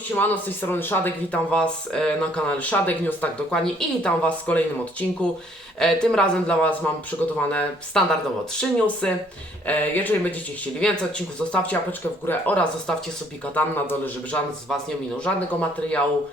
Siemano, z tej strony Szadek, witam Was e, na kanale Szadek News, tak dokładnie i witam Was w kolejnym odcinku. E, Tym razem dla Was mam przygotowane standardowo trzy newsy. E, Jeżeli będziecie chcieli więcej odcinków, zostawcie łapeczkę w górę oraz zostawcie subika tam na dole, żeby żaden z Was nie ominął żadnego materiału.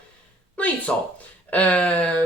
No i co?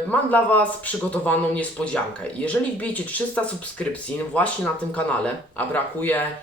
Mam dla Was przygotowaną niespodziankę. Jeżeli wbijecie 300 subskrypcji właśnie na tym kanale, a brakuje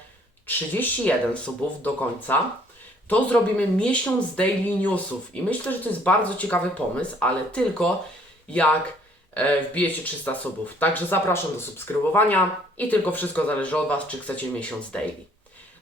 31 subów do końca, to zrobimy miesiąc daily newsów. I myślę, że to jest bardzo ciekawy pomysł, ale tylko jak e, wbijecie 300 subów. Także zapraszam do subskrybowania i tylko wszystko zależy od Was, czy chcecie miesiąc daily.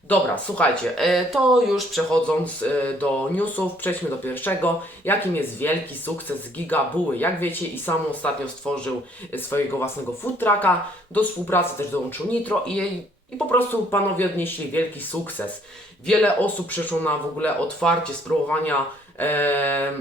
Dobra, słuchajcie, e, to już przechodząc e, do newsów, przejdźmy do pierwszego, jakim jest wielki sukces Giga Buły. Jak wiecie, i sam ostatnio stworzył swojego własnego food trucka, do współpracy też dołączył Nitro i, i po prostu panowie odnieśli wielki sukces. Wiele osób przeszło na w ogóle otwarcie spróbowania e,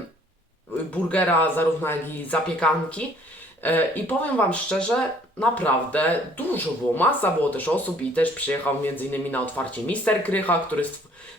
burgera, zarówno jak i zapiekanki. E, I powiem Wam szczerze, naprawdę dużo było, masa było też osób i też przyjechał m.in. na otwarcie Mister Krycha, który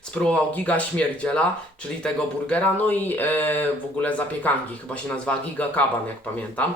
spróbował Giga Śmierdziela, czyli tego burgera, no i e, w ogóle zapiekanki, chyba się nazywa Giga Kaban, jak pamiętam.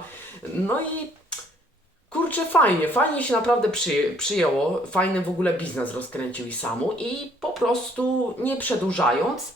No i kurczę, fajnie, fajnie się naprawdę przy, przyjęło, fajny w ogóle biznes rozkręcił i samu i po prostu nie przedłużając,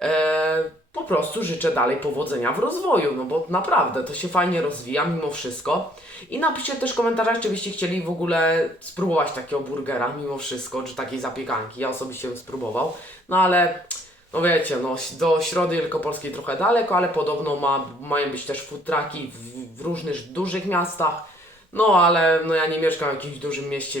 e, po prostu życzę dalej powodzenia w rozwoju, no bo naprawdę to się fajnie rozwija mimo wszystko. I napiszcie też w komentarzach, czy byście chcieli w ogóle spróbować takiego burgera mimo wszystko, czy takiej zapiekanki. Ja osobiście bym spróbował, no ale no wiecie, no do Środy Wielkopolskiej trochę daleko, ale podobno ma, mają być też food trucki w, w różnych dużych miastach. No ale no ja nie mieszkam w jakimś dużym mieście,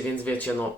więc wiecie, no,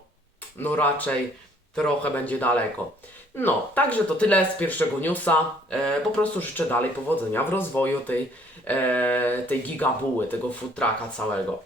no raczej trochę będzie daleko. No, także to tyle z pierwszego newsa. E, po prostu życzę dalej powodzenia w rozwoju tej, e, tej gigabuły, tego food trucka całego.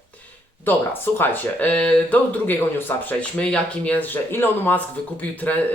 Dobra, słuchajcie, e, do drugiego newsa przejdźmy, jakim jest, że Elon Musk wykupił tre, e,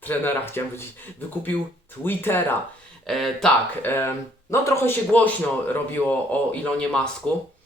trenera, chciałem powiedzieć, wykupił Twittera. E, tak, e, no trochę się głośno robiło o Elonie Musku.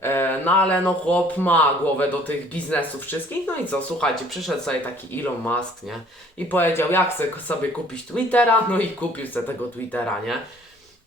E, No ale no chłop ma głowę do tych biznesów wszystkich, no i co, słuchajcie, przyszedł sobie taki Elon Musk, nie? I powiedział, jak chcę sobie kupić Twittera, no i kupił sobie tego Twittera, nie?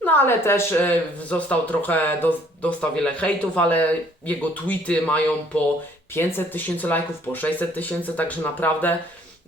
No ale też e, został trochę, do, dostał wiele hejtów, ale jego tweety mają po 500 tysięcy lajków, po 600 tysięcy, także naprawdę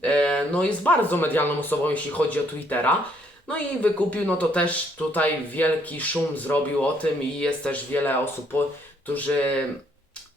e, no jest bardzo medialną osobą, jeśli chodzi o Twittera. No i wykupił, no to też tutaj wielki szum zrobił o tym i jest też wiele osób, po, którzy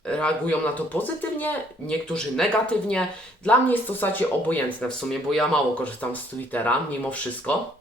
reagują na to pozytywnie, niektórzy negatywnie. Dla mnie jest to sacie obojętne w sumie, bo ja mało korzystam z Twittera mimo wszystko.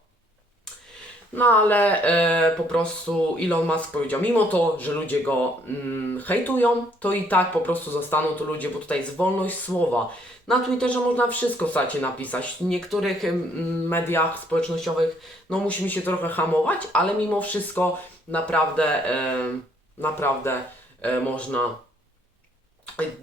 No ale e, po prostu Elon Musk powiedział, mimo to, że ludzie go mm, hejtują, to i tak po prostu zostaną tu ludzie, bo tutaj jest wolność słowa. Na Twitterze można wszystko sacie napisać. W niektórych mm, mediach społecznościowych no musimy się trochę hamować, ale mimo wszystko naprawdę, e, naprawdę można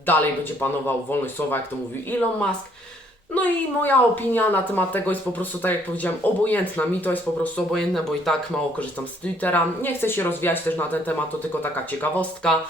dalej będzie panował wolność słowa, jak to mówił Elon Musk. No i moja opinia na temat tego jest po prostu, tak jak powiedziałem, obojętna. Mi to jest po prostu obojętne, bo i tak mało korzystam z Twittera. Nie chcę się rozwijać też na ten temat, to tylko taka ciekawostka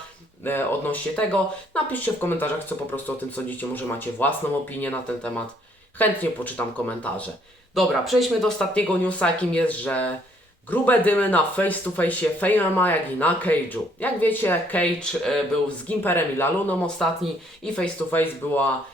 e, odnośnie tego. Napiszcie w komentarzach, co po prostu o tym sądzicie. Może macie własną opinię na ten temat. Chętnie poczytam komentarze. Dobra, przejdźmy do ostatniego newsa, jakim jest, że grube dymy na face to face Fame jak i na Cage'u. Jak wiecie, Cage e, był z Gimperem i Laluną ostatni i face to face była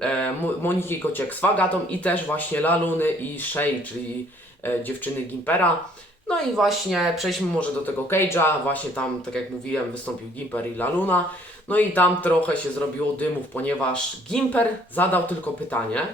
e, Mo- Moniki Kociek z Fagatą i też właśnie Laluny i Shay, czyli e, dziewczyny Gimpera. No i właśnie przejdźmy może do tego Cage'a, właśnie tam, tak jak mówiłem, wystąpił Gimper i Laluna. No i tam trochę się zrobiło dymów, ponieważ Gimper zadał tylko pytanie,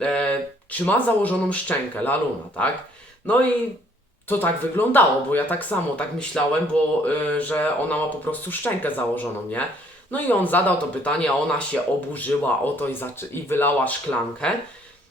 e, czy ma założoną szczękę Laluna, tak? No i to tak wyglądało, bo ja tak samo tak myślałem, bo y, że ona ma po prostu szczękę założoną, nie? No i on zadał to pytanie, a ona się oburzyła o to i, i wylała szklankę.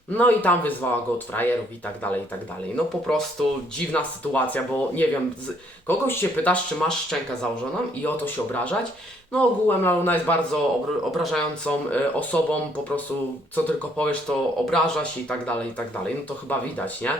No i tam wyzwała go od frajerów i tak dalej, i tak dalej. No po prostu dziwna sytuacja, bo nie wiem, kogoś się pytasz, czy masz szczękę założoną i o to się obrażać. No ogółem Laluna jest bardzo obr- obrażającą y, osobą, po prostu co tylko powiesz, to obraża się i tak dalej, i tak dalej. No to chyba widać, nie?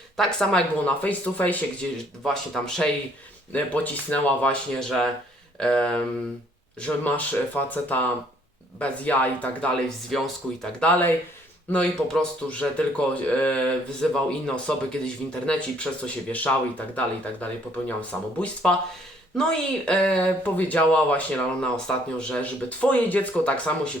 Tak samo jak było na face to face, gdzie właśnie tam Shay y, pocisnęła właśnie, że, em, że masz y, faceta bez ja i tak dalej w związku i tak dalej. No i po prostu, że tylko e, wyzywał inne osoby kiedyś w internecie i przez co się wieszały i tak dalej, i tak dalej, popełniały samobójstwa. No i e, powiedziała właśnie Lalona ostatnio, że żeby twoje dziecko tak samo się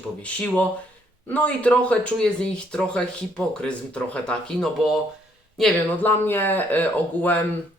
powiesiło. No i trochę czuję z nich trochę hipokryzm, trochę taki, no bo nie wiem, no dla mnie e, ogółem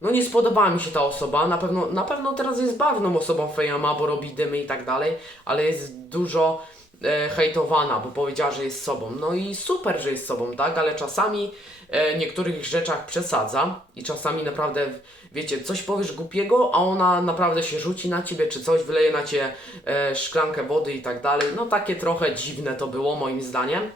no nie spodobała mi się ta osoba, na pewno, na pewno teraz jest bawną osobą Fejama, bo robi dymy i tak dalej, ale jest dużo e, hejtowana, bo powiedziała, że jest sobą. No i super, że jest sobą, tak, ale czasami e, niektórych rzeczach przesadza i czasami naprawdę, wiecie, coś powiesz głupiego, a ona naprawdę się rzuci na ciebie, czy coś wyleje na ciebie e, szklankę wody i tak dalej. No takie trochę dziwne to było moim zdaniem.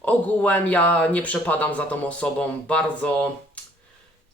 Ogółem ja nie przepadam za tą osobą, bardzo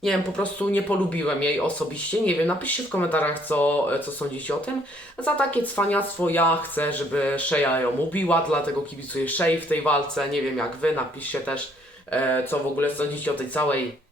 nie wiem, po prostu nie polubiłem jej osobiście. Nie wiem, napiszcie w komentarzach, co, co sądzicie o tym. Za takie cwaniactwo ja chcę, żeby Sheja ją ubiła, dlatego kibicuję Shei w tej walce. Nie wiem jak wy, napiszcie też, e, co w ogóle sądzicie o tej całej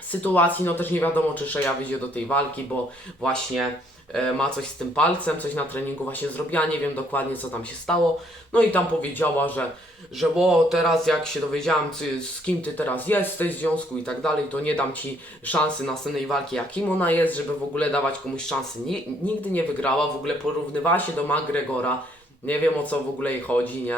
sytuacji. No też nie wiadomo, czy Sheja wyjdzie do tej walki, bo właśnie e, ma coś z tym palcem, coś na treningu właśnie zrobiła, nie wiem dokładnie co tam się stało. No i tam powiedziała, że, że o, teraz jak się dowiedziałam, ty, z kim ty teraz jesteś w związku i tak dalej, to nie dam ci szansy następnej walki, jakim ona jest, żeby w ogóle dawać komuś szansy. Ni nigdy nie wygrała, w ogóle porównywała się do McGregora. Nie wiem o co w ogóle jej chodzi, nie?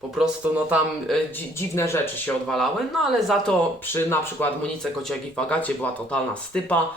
Po prostu no tam e, dzi dziwne rzeczy się odwalały, no ale za to przy na przykład Monice Kociaki w Agacie była totalna stypa.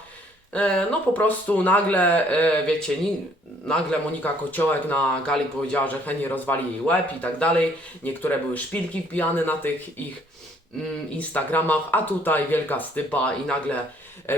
E, no po prostu nagle, e, wiecie, nagle Monika Kociołek na gali powiedziała, że chętnie rozwali jej łeb i tak dalej. Niektóre były szpilki wbijane na tych ich mm, Instagramach, a tutaj wielka stypa i nagle,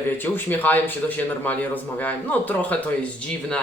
wiecie, uśmiechają się do siebie, normalnie rozmawiają. No trochę to jest dziwne.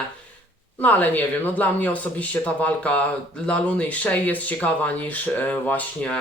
No ale nie wiem, no dla mnie osobiście ta walka dla Luny i Shea jest ciekawa niż e, właśnie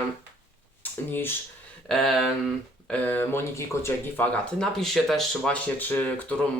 niż em, e, Moniki Kociegi Fagaty. Napiszcie też właśnie, czy którą,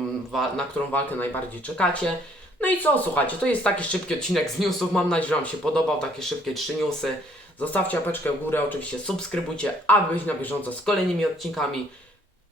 na którą walkę najbardziej czekacie. No i co, słuchajcie, to jest taki szybki odcinek z newsów. Mam nadzieję, że Wam się podobał, takie szybkie trzy newsy. Zostawcie łapeczkę w górę, oczywiście subskrybujcie, aby być na bieżąco z kolejnymi odcinkami.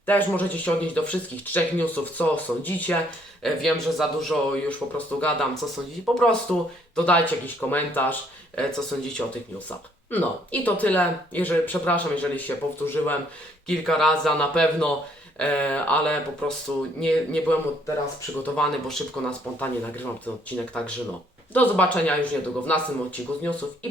Też możecie się odnieść do wszystkich trzech newsów, co sądzicie. E, Wiem, że za dużo już po prostu gadam, co sądzicie. Po prostu dodajcie jakiś komentarz, e, co sądzicie o tych newsach. No i to tyle. Jeżeli, przepraszam, jeżeli się powtórzyłem kilka razy, a na pewno, e, ale po prostu nie, nie byłem teraz przygotowany, bo szybko na spontanie nagrywam ten odcinek, także no. Do zobaczenia już niedługo w następnym odcinku z newsów i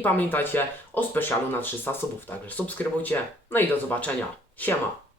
pamiętajcie o specjalu na 300 subów, także subskrybujcie. No i do zobaczenia. Siema!